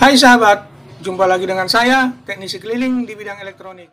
Hai sahabat, jumpa lagi dengan saya, teknisi keliling di bidang elektronik.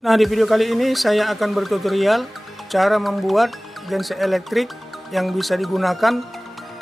Nah, di video kali ini saya akan bertutorial cara membuat genset elektrik yang bisa digunakan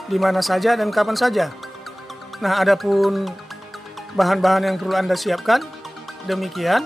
di mana saja dan kapan saja. Nah, adapun bahan-bahan yang perlu Anda siapkan demikian.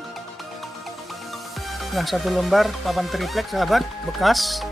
Nah, satu lembar papan triplek sahabat bekas.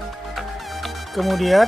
Kemudian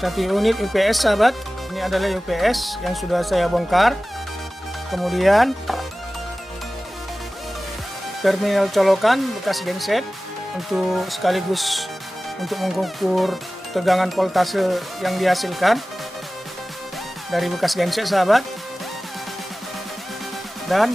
satu unit UPS sahabat. Ini adalah UPS yang sudah saya bongkar. Kemudian terminal colokan bekas genset untuk sekaligus untuk mengukur tegangan voltase yang dihasilkan dari bekas genset sahabat dan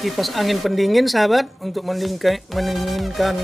kipas angin pendingin sahabat untuk mendinginkan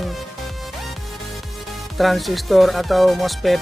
transistor atau MOSFET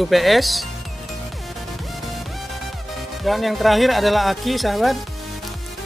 UPS dan yang terakhir adalah aki sahabat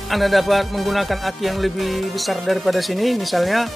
anda dapat menggunakan aki yang lebih besar daripada sini, misalnya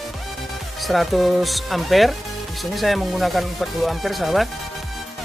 100 ampere. Di sini saya menggunakan 40 ampere, sahabat.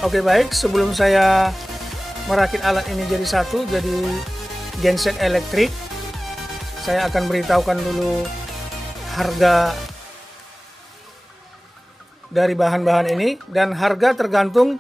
Oke, baik. Sebelum saya merakit alat ini jadi satu, jadi genset elektrik, saya akan beritahukan dulu harga dari bahan-bahan ini dan harga tergantung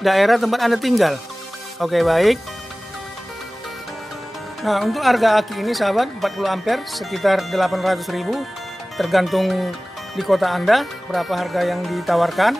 daerah tempat Anda tinggal. Oke, baik. Nah, untuk harga aki ini sahabat 40 ampere sekitar 800.000 tergantung di kota Anda berapa harga yang ditawarkan.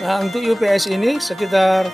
Nah, untuk UPS ini sekitar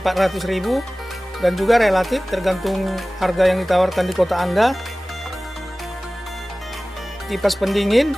400.000 dan juga relatif tergantung harga yang ditawarkan di kota Anda. Kipas pendingin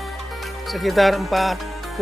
sekitar 45.000.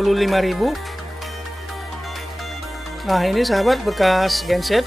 Nah, ini sahabat bekas genset.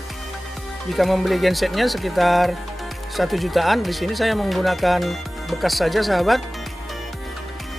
Jika membeli gensetnya sekitar satu jutaan di sini saya menggunakan bekas saja sahabat.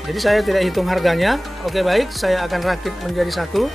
Jadi saya tidak hitung harganya. Oke baik saya akan rakit menjadi satu.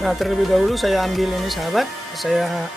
Nah terlebih dahulu saya ambil ini sahabat. Saya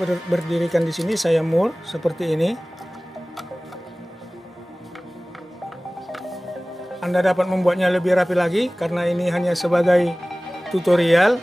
ber- berdirikan di sini saya mur seperti ini. Anda dapat membuatnya lebih rapi lagi karena ini hanya sebagai tutorial.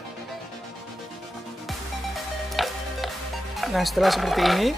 Nah setelah seperti ini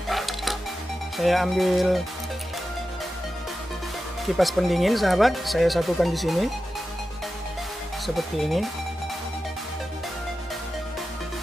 saya ambil kipas pendingin sahabat. Saya satukan di sini seperti ini.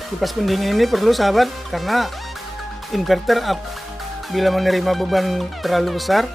Kipas pendingin ini perlu sahabat karena inverter ap- bila menerima beban terlalu besar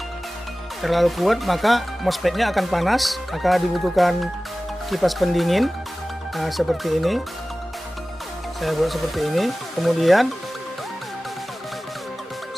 terlalu kuat maka MOSFET-nya akan panas maka dibutuhkan kipas pendingin. Nah seperti ini. Saya buat seperti ini. Kemudian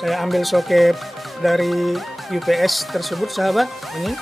saya ambil soket dari UPS tersebut sahabat ini.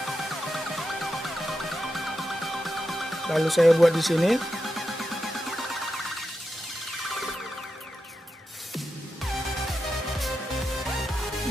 Lalu saya buat di sini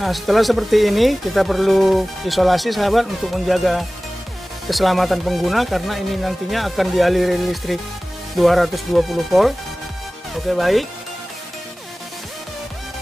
nah setelah seperti ini kita perlu isolasi sahabat untuk menjaga keselamatan pengguna karena ini nantinya akan dialiri listrik 220 volt oke baik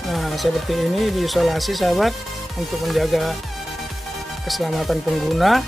Nah, seperti ini diisolasi sahabat untuk menjaga keselamatan pengguna.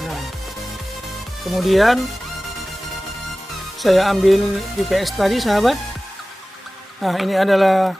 Nah, kemudian saya ambil UPS tadi sahabat. Nah, ini adalah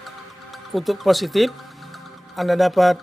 kutub positif. Anda dapat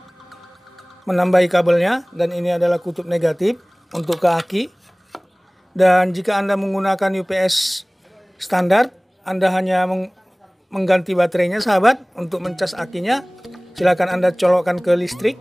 menambahi kabelnya dan ini adalah kutub negatif untuk ke aki. Dan jika Anda menggunakan UPS standar, Anda hanya meng- mengganti baterainya sahabat untuk mencas akinya silakan anda colokkan ke listrik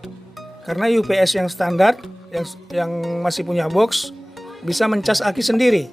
karena UPS yang standar yang yang masih punya box bisa mencas aki sendiri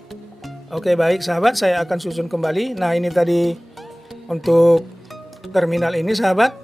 oke baik sahabat saya akan susun kembali nah ini tadi untuk terminal ini sahabat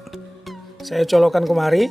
saya colokkan kemari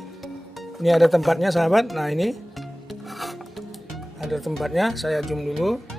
ini ada tempatnya sahabat nah ini ada tempatnya saya zoom dulu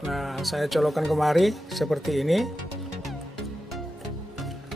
Nah, saya colokkan kemari seperti ini.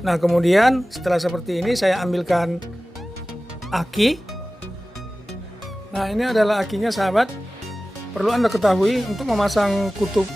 Nah, kemudian setelah seperti ini saya ambilkan aki. Nah, ini adalah akinya sahabat. Perlu Anda ketahui untuk memasang kutub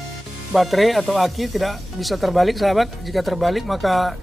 baterai atau aki tidak bisa terbalik sahabat. Jika terbalik maka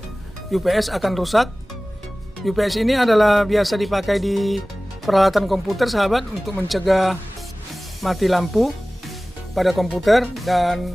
UPS akan rusak. UPS ini adalah biasa dipakai di peralatan komputer sahabat untuk mencegah mati lampu pada komputer dan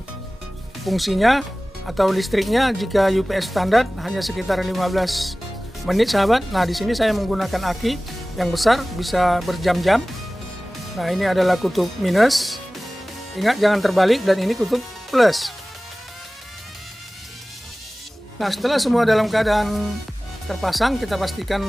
fungsinya atau listriknya jika UPS standar hanya sekitar 15 menit sahabat. Nah, di sini saya menggunakan aki yang besar bisa berjam-jam. Nah, ini adalah kutub minus. Ingat jangan terbalik dan ini kutub plus. Nah, setelah semua dalam keadaan terpasang, kita pastikan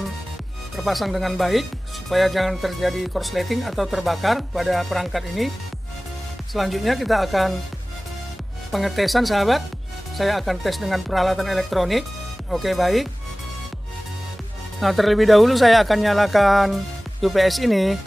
terpasang dengan baik supaya jangan terjadi korsleting atau terbakar pada perangkat ini. Selanjutnya kita akan pengetesan sahabat. Saya akan tes dengan peralatan elektronik. Oke, baik. Nah, terlebih dahulu saya akan nyalakan UPS ini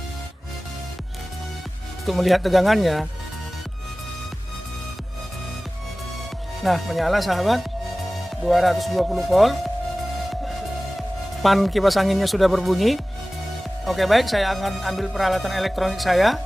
untuk melihat tegangannya. Nah, menyala sahabat. 220 volt. Pan kipas anginnya sudah berbunyi. Oke, baik, saya akan ambil peralatan elektronik saya.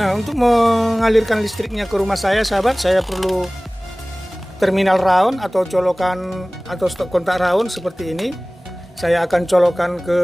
Nah, untuk mengalirkan listriknya ke rumah saya, sahabat, saya perlu terminal round atau colokan atau stok kontak round seperti ini. Saya akan colokan ke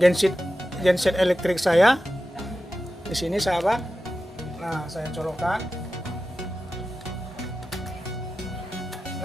genset genset elektrik saya. Di sini, sahabat. Nah, saya colokan.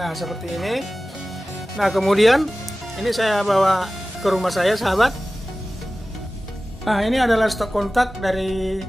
Nah, seperti ini. Nah, kemudian ini saya bawa ke rumah saya, sahabat. Nah, ini adalah stok kontak dari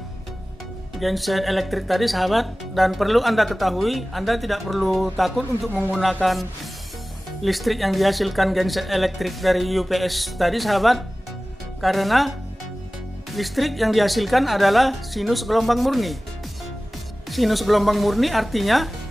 genset elektrik tadi, sahabat. Dan perlu Anda ketahui, Anda tidak perlu takut untuk menggunakan listrik yang dihasilkan genset elektrik dari UPS tadi, sahabat. Karena listrik yang dihasilkan adalah sinus gelombang murni. Sinus gelombang murni artinya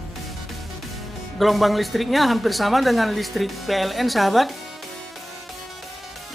gelombang listriknya hampir sama dengan listrik PLN sahabat.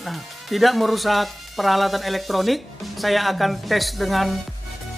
Nah, tidak merusak peralatan elektronik. Saya akan tes dengan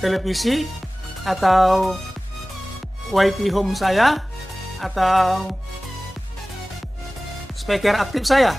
televisi atau WiFi home saya atau speaker aktif saya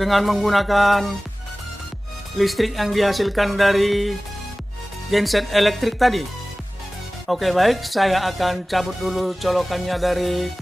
dengan menggunakan listrik yang dihasilkan dari genset elektrik tadi. Oke baik, saya akan cabut dulu colokannya dari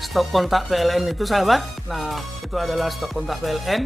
stok kontak PLN itu sahabat. Nah, itu adalah stok kontak PLN.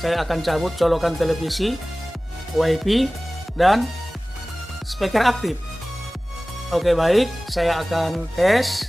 Saya akan cabut colokan televisi, WiFi, dan speaker aktif. Oke baik, saya akan tes.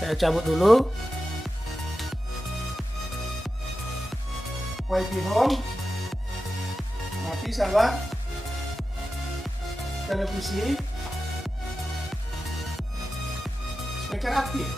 Saya cabut dulu. Wifi home? Mati sahabat televisi. Speaker aktif.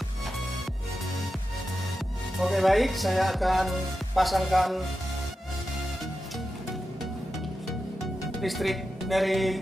Oke baik. Saya akan pasangkan listrik dari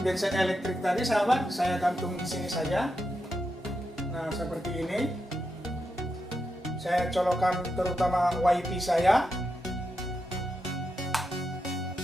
genset elektrik tadi sahabat. Saya gantung di sini saja. Nah seperti ini saya colokan terutama wifi saya.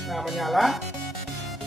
Nah menyala.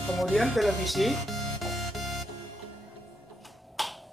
Kemudian televisi.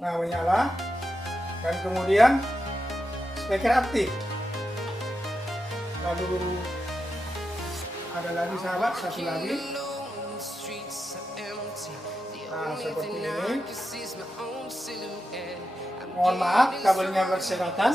Nah menyala. Dan kemudian speaker aktif. Lalu ada lagi sahabat satu lagi. Nah seperti ini. Mohon maaf kabelnya berserakan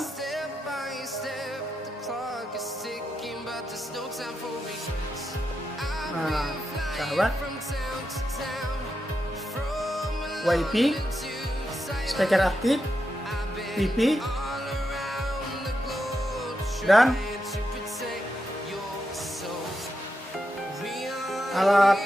Sahabat, WiFi, speaker aktif, TV, dan alat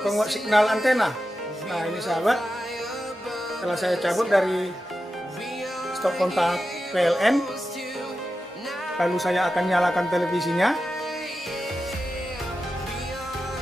penguat signal antena. Nah ini sahabat, setelah saya cabut dari stop kontak PLN, lalu saya akan nyalakan televisinya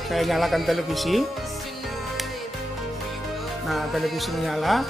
saya nyalakan televisi. Nah televisi menyala.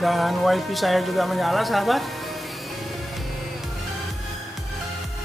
Dan wifi saya juga menyala sahabat.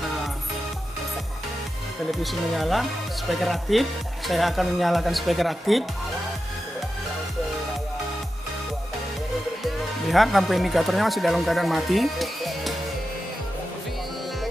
Nah televisi menyala speaker aktif. Saya akan menyalakan speaker aktif. Lihat lampu indikatornya masih dalam keadaan mati.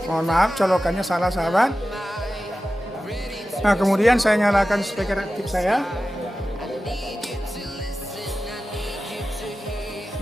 Mohon maaf, colokannya salah sahabat. Nah, kemudian saya nyalakan speaker aktif saya.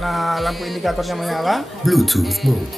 Nah, lampu indikatornya menyala. Bluetooth mode.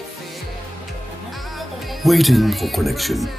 Waiting for connection.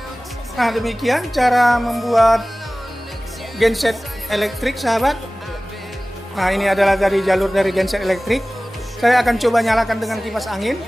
Nah, demikian cara membuat genset elektrik, sahabat. Nah, ini adalah dari jalur dari genset elektrik. Saya akan coba nyalakan dengan kipas angin.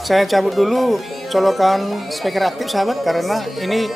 Saya cabut dulu colokan speaker aktif, sahabat, karena ini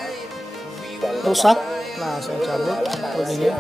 rusak. Nah, saya cabut begini.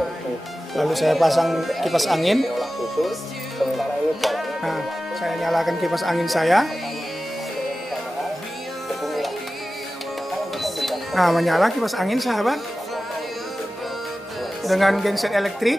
Lalu saya pasang kipas angin. Nah, saya nyalakan kipas angin saya. Nah, menyala kipas angin, sahabat. Dengan genset elektrik.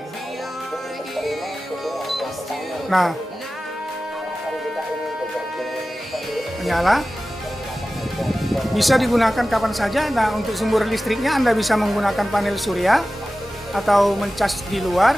Nah, menyala. Bisa digunakan kapan saja. Nah, untuk sumber listriknya Anda bisa menggunakan panel surya atau mencas di luar.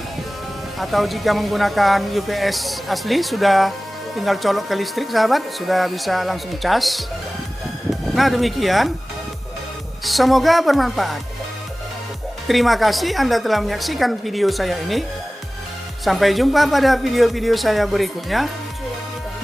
Atau jika menggunakan UPS asli sudah tinggal colok ke listrik sahabat. Sudah bisa langsung cas. Nah demikian. Semoga bermanfaat. Terima kasih Anda telah menyaksikan video saya ini. Sampai jumpa pada video-video saya berikutnya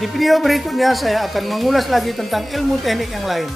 di video berikutnya saya akan mengulas lagi tentang ilmu teknik yang lain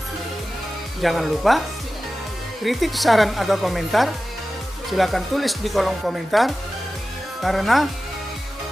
jangan lupa kritik saran atau komentar silakan tulis di kolom komentar karena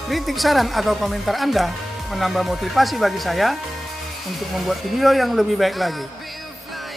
kritik saran atau komentar Anda menambah motivasi bagi saya untuk membuat video yang lebih baik lagi.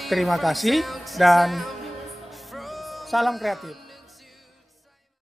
Terima kasih dan salam kreatif.